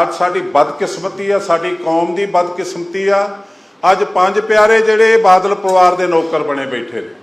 ਅੱਜ ਸਾਡੀ ਬਦਕਿਸਮਤੀ ਆ, ਸਾਡੀ ਕੌਮ ਦੀ ਬਦਕਿਸਮਤੀ ਆ। ਅੱਜ ਪੰਜ ਪਿਆਰੇ ਜਿਹੜੇ ਬਾਦਲ ਪਰਿਵਾਰ ਦੇ ਨੌਕਰ ਬਣੇ ਬੈਠੇ ਨੇ।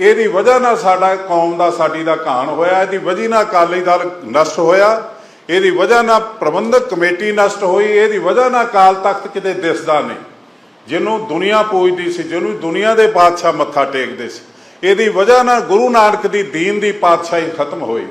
ਇਹਦੀ ਵਜ੍ਹਾ ਨਾਲ ਸਾਡਾ ਕੌਮ ਦਾ, ਸਾਡੀ ਦਾ ਘਾਣ ਹੋਇਆ, ਇਹਦੀ ਵਜ੍ਹਾ ਨਾਲ ਅਕਾਲੀ ਦਲ ਨਸ਼ਟ ਹੋਇਆ। ਇਹਦੀ ਵਜ੍ਹਾ ਨਾਲ ਪ੍ਰਬੰਧਕ ਕਮੇਟੀ ਨਸ਼ਟ ਹੋਈ, ਇਹਦੀ ਵਜ੍ਹਾ ਨਾਲ ਅਕਾਲ ਤਖਤ ਕਿਤੇ ਦਿਸਦਾ ਨਹੀਂ। ਜਿਹਨੂੰ ਦੁਨੀਆ ਪੂਜਦੀ ਸੀ, ਜਿਹਨੂੰ ਦੁਨੀਆ ਦੇ ਬਾਦਸ਼ਾਹ ਮੱਥਾ ਟੇਕਦੇ ਸੀ। ਇਹਦੀ ਵਜ੍ਹਾ ਨਾਲ ਗੁਰੂ ਨਾਨਕ ਦੀ ਦੀਨ ਦੀ ਪਾਤਸ਼ਾਹੀ ਖਤਮ ਹੋਈ।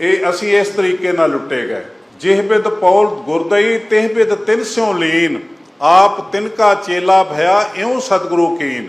ਇਹ ਅਸੀਂ ਇਸ ਤਰੀਕੇ ਨਾਲ ਲੁੱਟੇ ਗਏ। ਜਿਹਬਿਦ ਪੌਲ ਗੁਰਦਈ ਤਿਹਬਿਦ ਤਿਨ ਸਿਉ ਲੀਨ। ਆਪ ਤਿਨ ਕਾ ਚੇਲਾ ਭਇਆ, ਇਉਂ ਸਤਿਗੁਰੂ ਕੀਨ।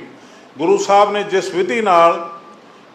ਗੁਰੂ ਸਾਹਿਬ ਨੇ ਜਿਸ ਵਿਧੀ ਨਾਲ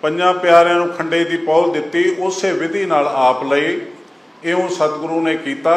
ਪੰਜਾਂ ਪਿਆਰਿਆਂ ਨੂੰ ਖੰਡੇ ਦੀ ਪੌਲ ਦਿੱਤੀ, ਉਸੇ ਵਿਧੀ ਨਾਲ ਆਪ ਲਈ। ਇਉਂ ਸਤਿਗੁਰੂ ਨੇ ਕੀਤਾ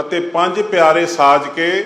ਅਤੇ ਪੰਜ ਪਿਆਰੇ ਸਾਜ ਕੇ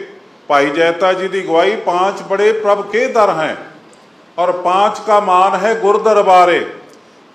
ਭਾਈ ਜੈਤਾ ਜੀ ਦੀ ਗਵਾਹੀ ਪੰਜ ਬੜੇ ਪ੍ਰਭ ਕੇ ਦਰ ਹੈ? ਔਰ ਪੰਜ ਕਾ ਮਾਨ ਹੈ गुर दरबारे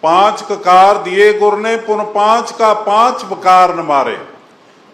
पांच ककार दिए गुर ने पुन पांच का पांच बकार न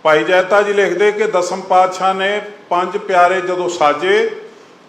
ਭਾਈ ਜੈਤਾ ਜੀ ਲਿਖਦੇ ਕਿ ਦਸਮ ਪਾਤਸ਼ਾਹ ਨੇ ਪੰਜ ਪਿਆਰੇ ਜਦੋਂ ਸਾਜੇ,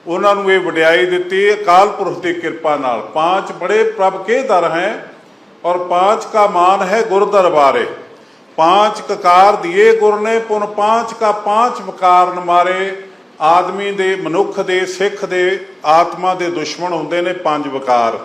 ਉਹਨਾਂ ਨੂੰ ਇਹ ਵਡਿਆਈ ਦਿੱਤੀ, ਅਕਾਲ ਪੁਰਖ ਦੀ ਕਿਰਪਾ ਨਾਲ। ਪੰਜ ਬੜੇ ਪ੍ਰਭ ਕੇ ਦਰ ਹੈ ਔਰ ਪੰਜ ਕਾ ਮਾਨ ਹੈ ਗੁਰ ਦਰਬਾਰੇ। ਪਾਂਚ ਕਕਾਰ ਦੀਏ ਗੁਰ ਨੇ, ਪੁਨ ਪੰਜ ਕਾ ਪੰਜ ਵਕਾਰ ਮਾਰੇ। ਆਦਮੀ ਦੇ, ਮਨੁੱਖ ਦੇ, ਸਿੱਖ ਦੇ, ਆਤਮਾ ਦੇ ਦੁਸ਼ਮਣ ਹੁੰਦੇ ਨੇ ਪੰਜ ਵਕਾਰ।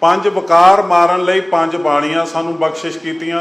ਪੰਜ ਵਕਾਰ ਮਾਰਨ ਲਈ ਪੰਜ ਬਾਣੀਆਂ ਸਾਨੂੰ ਬਖਸ਼ਿਸ਼ ਕੀਤੀਆਂ।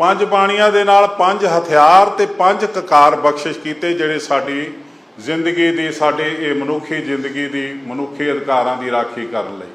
ਪੰਜ ਬਾਣੀਆਂ ਦੇ ਨਾਲ ਪੰਜ ਹਥਿਆਰ ਤੇ ਪੰਜ ਕਕਾਰ ਬਖਸ਼ਿਸ਼ ਕੀਤੇ ਜਿਹੜੇ ਸਾਡੀ ਜ਼ਿੰਦਗੀ ਦੀ, ਸਾਡੇ ਇਹ ਮਨੁੱਖੀ ਜ਼ਿੰਦਗੀ ਦੀ ਮਨੁੱਖੀ ਅਧਿਕਾਰਾਂ ਦੀ ਰਾਖੀ ਕਰਨ ਲਈ।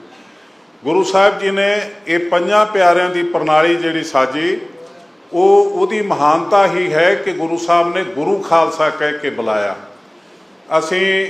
ਗੁਰੂ ਸਾਹਿਬ ਜੀ ਨੇ ਇਹ ਪੰਜਾਂ ਪਿਆਰਿਆਂ ਦੀ ਪ੍ਰਣਾਲੀ ਜਿਹੜੀ ਸਾਜੀ, ਉਹ ਉਹਦੀ ਮਹਾਨਤਾ ਹੀ ਹੈ ਕਿ ਗੁਰੂ ਸਾਹਿਬ ਨੇ ਗੁਰੂ ਖਾਲਸਾ ਕਹਿ ਕੇ ਬੁਲਾਇਆ। ਅਸੀਂ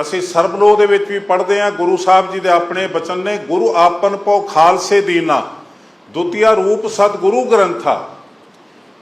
ਅਸੀਂ ਸਰਬਲੋ ਦੇ ਵਿੱਚ ਵੀ ਪੜ੍ਹਦੇ ਹਾਂ, ਗੁਰੂ ਸਾਹਿਬ ਜੀ ਦੇ ਆਪਣੇ ਬਚਨ ਨੇ, ਗੁਰੂ ਆਪਨ ਪਉ ਖਾਲਸੇ ਦੀਨਾ। ਦੁਤੀਆ ਰੂਪ ਸਤਿਗੁਰੂ ਗ੍ਰੰਥਾ।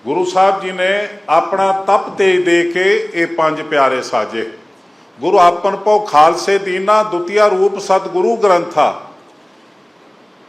ਗੁਰੂ ਸਾਹਿਬ ਜੀ ਨੇ ਆਪਣਾ ਤਪ ਤੇਜ ਦੇ ਕੇ ਇਹ ਪੰਜ ਪਿਆਰੇ ਸਾਜੇ। ਗੁਰੂ ਆਪਨ ਭੋ ਖਾਲਸੇ ਦੀਨਾ ਦੁਤੀਆ ਰੂਪ ਸਤਿਗੁਰੂ ਗ੍ਰੰਥਾ।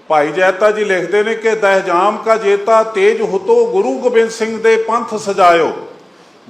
ਭਾਈ ਜੈਤਾ ਜੀ ਲਿਖਦੇ ਨੇ ਕਿ ਦਹਿਜਾਮ ਕਾ ਜੇਤਾ ਤੇਜ ਹੁਤੋ ਗੁਰੂ ਗੋਬਿੰਦ ਸਿੰਘ ਦੇ ਪੰਥ ਸਜਾਇਓ।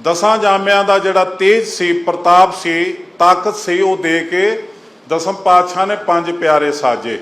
ਦਸਾਂ ਜਾਮਿਆਂ ਦਾ ਜਿਹੜਾ ਤੇਜ ਸੀ, ਪ੍ਰਤਾਪ ਸੀ, ਤਾਕਤ ਸੀ ਉਹ ਦੇ ਕੇ ਦਸਮ ਪਾਤਸ਼ਾਹ ਨੇ ਪੰਜ ਪਿਆਰੇ ਸਾਜੇ।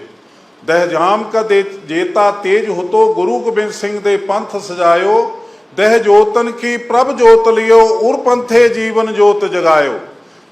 ਦਹਿਜਾਮ ਕਾ ਦੇ ਜੇਤਾ ਤੇਜ ਹੁਤੋ ਗੁਰੂ ਗੋਬਿੰਦ ਸਿੰਘ ਦੇ ਪੰਥ ਸਜਾਇਓ ਦਹਿ ਜੋਤਨ ਕੀ ਪ੍ਰਭ ਜੋਤ ਲਿਓ, ਉਰ ਪੰਥੇ ਜੀਵਨ ਜੋਤ ਜਗਾਇਓ।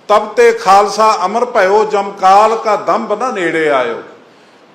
ਤਬ ਤੇ ਖਾਲਸਾ ਅਮਰ ਭਇਓ ਜਮਕਾਲ ਕਾ ਦੰਬ ਨਾ ਨੇੜੇ ਆਇਓ।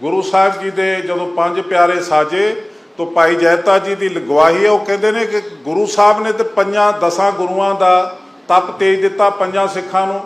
ਗੁਰੂ ਸਾਹਿਬ ਜੀ ਦੇ ਜਦੋਂ ਪੰਜ ਪਿਆਰੇ ਸਾਜੇ, ਤੋਂ ਭਾਈ ਜੈਤਾ ਜੀ ਦੀ ਗਵਾਹੀ ਹੈ, ਉਹ ਕਹਿੰਦੇ ਨੇ ਕਿ ਗੁਰੂ ਸਾਹਿਬ ਨੇ ਤੇ ਪੰਜਾਂ ਦਸਾਂ ਗੁਰੂਆਂ ਦਾ ਤਪ ਤੇਜ ਦਿੱਤਾ, ਪੰਜਾਂ ਸਿੱਖਾਂ ਨੂੰ।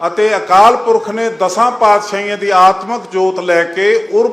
ਅਤੇ ਅਕਾਲ ਪੁਰਖ ਨੇ ਦਸਾਂ ਪਾਤਸ਼ਾਹੀਆਂ ਦੀ ਆਤਮਿਕ ਜੋਤ ਲੈ ਕੇ ਉਰ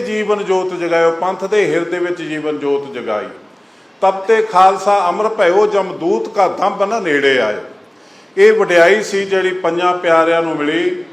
ਜੀਵਨ ਜੋਤ ਜਗਾਇਓ, ਪੰਥ ਦੇ ਹਿਰਦੇ ਵਿੱਚ ਜੀਵਨ ਜੋਤ ਜਗਾਈ। ਤਬ ਤੇ ਖਾਲਸਾ ਅਮਰ ਭਇਓ ਜਮਦੂਤ ਕਾ ਦੰਬ ਨਾ ਨੇੜੇ ਆਏ ਇਹ ਵਡਿਆਈ ਸੀ ਜਿਹੜੀ ਪੰਜਾਂ ਪਿਆਰਿਆਂ ਨੂੰ ਮਿਲੀ,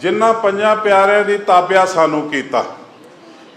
ਜਿਨ੍ਹਾਂ ਪੰਜਾਂ ਪਿਆਰਿਆਂ ਦੀ ਤਾਬਿਆ ਸਾਨੂੰ ਕੀਤਾ।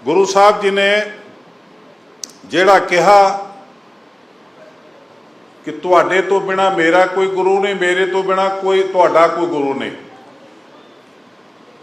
ਗੁਰੂ ਸਾਹਿਬ ਜੀ ਨੇ ਜਿਹੜਾ ਕਿਹਾ ਕਿ ਤੁਹਾਡੇ ਤੋਂ ਬਿਨਾ ਮੇਰਾ ਕੋਈ ਗੁਰੂ ਨਹੀਂ, ਮੇਰੇ ਤੋਂ ਬਿਨਾ ਕੋਈ ਤੁਹਾਡਾ ਕੋਈ ਗੁਰੂ ਨਹੀਂ।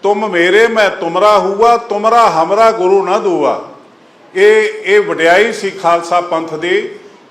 ਤੁਮ ਮੇਰੇ, ਮੈਂ ਤੁਮਰਾ ਹੂਆ, ਤੁਮਰਾ ਹਮਰਾ ਗੁਰੂ ਨਾ ਦੂਆ। ਇਹ ਇਹ ਵਡਿਆਈ ਸੀ ਖਾਲਸਾ ਪੰਥ ਦੀ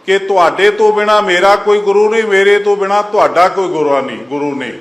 ਕਿ ਤੁਹਾਡੇ ਤੋਂ ਬਿਨਾ ਮੇਰਾ ਕੋਈ ਗੁਰੂ ਨਹੀਂ, ਮੇਰੇ ਤੋਂ ਬਿਨਾ ਤੁਹਾਡਾ ਕੋਈ ਗੁਰੂ ਨਹੀਂ ਗੁਰੂ ਨਹੀਂ।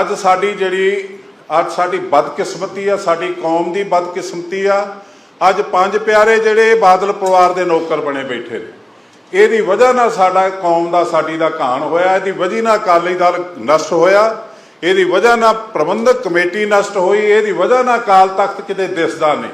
ਅੱਜ ਸਾਡੀ ਜਿਹੜੀ, ਅੱਜ ਸਾਡੀ ਬਦਕਿਸਮਤੀ ਆ, ਸਾਡੀ ਕੌਮ ਦੀ ਬਦਕਿਸਮਤੀ ਆ, ਅੱਜ ਪੰਜ ਪਿਆਰੇ ਜਿਹੜੇ ਬਾਦਲ ਪਰਿਵਾਰ ਦੇ ਨੌਕਰ ਬਣੇ ਬੈਠੇ ਨੇ। ਇਹਦੀ ਵਜ੍ਹਾ ਨਾਲ ਸਾਡਾ ਕੌਮ ਦਾ, ਸਾਡੀ ਦਾ ਘਾਣ ਹੋਇਆ, ਇਹਦੀ ਵਜ੍ਹਾ ਨਾਲ ਅਕਾਲੀ ਦਲ ਨਸ਼ਟ ਹੋਇਆ, ਇਹਦੀ ਵਜ੍ਹਾ ਨਾਲ ਪ੍ਰਬੰਧਕ ਕਮੇਟੀ ਨਸ਼ਟ ਹੋਈ, ਇਹਦੀ ਵਜ੍ਹਾ ਨਾਲ ਅਕਾਲ ਤਖਤ ਕਿਤੇ ਦਿਸਦਾ ਨਹੀਂ।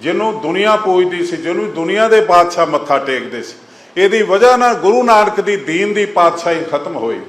ਜਿਹਨੂੰ ਦੁਨੀਆ ਪੂਜਦੀ ਸੀ, ਜਿਹਨੂੰ ਦੁਨੀਆ ਦੇ ਬਾਦਸ਼ਾਹ ਮੱਥਾ ਟੇਕਦੇ ਸੀ, ਇਹਦੀ ਵਜ੍ਹਾ ਨਾਲ ਗੁਰੂ ਨਾਨਕ ਦੀ ਦੀਨ ਦੀ ਪਾਤਸ਼ਾਹੀ ਖਤਮ ਹੋਈ।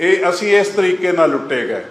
ਇਹ ਅਸੀਂ ਇਸ ਤਰੀਕੇ ਨਾਲ ਲੁੱਟੇ ਗਏ।